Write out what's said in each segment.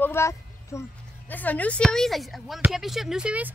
welcome back. To, this is a new series. I won the championship, new series.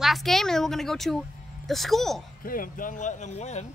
Last game, and then we're gonna go to the school. Okay, I'm done letting them win.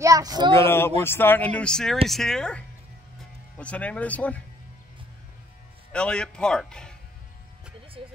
Yeah, so I'm gonna, we're starting a new series here. What's the name of this one? Elliott Park.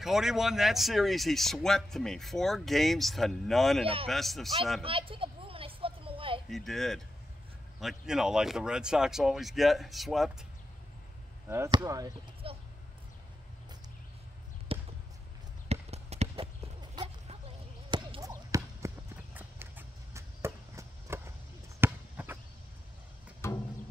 Cody won that series. He swept me four games to none in a best of seven. I, I took a broom and I swept him away. He did. Like, you know, like the Red Sox always get swept. That's right.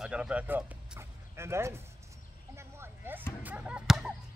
I gotta back up. And then, And then what? Miss?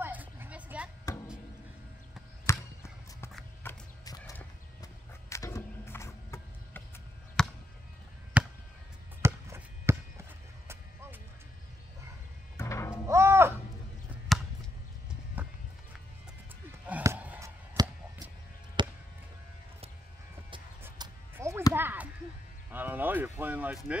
don't know, you're playing like me.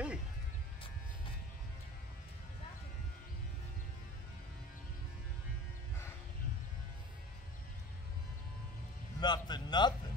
Nothing, nothing.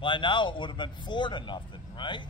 By now it would have been four to nothing, right?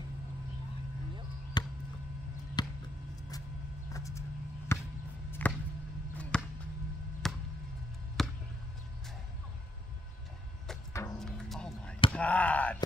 Oh my God.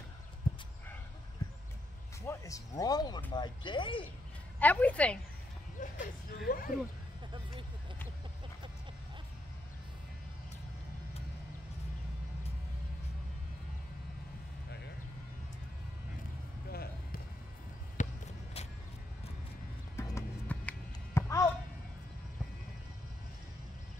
What is wrong with my game? Everything. Yes, you're right.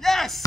Yes!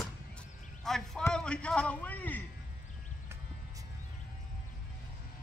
I finally got a lead!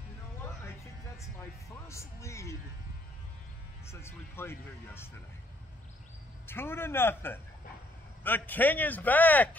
You know what? I think that's my first lead since we played here yesterday. Two to nothing. The king is back!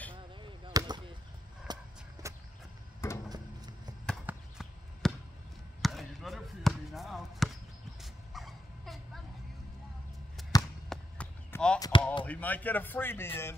Uh-oh, he might get a freebie in.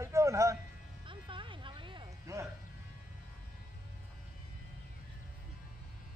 How you doing, hon? I'm fine. How are you? Good.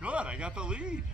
Good, I got the lead.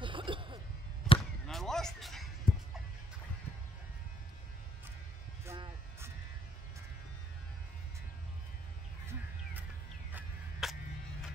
and I lost it.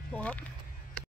Pull up.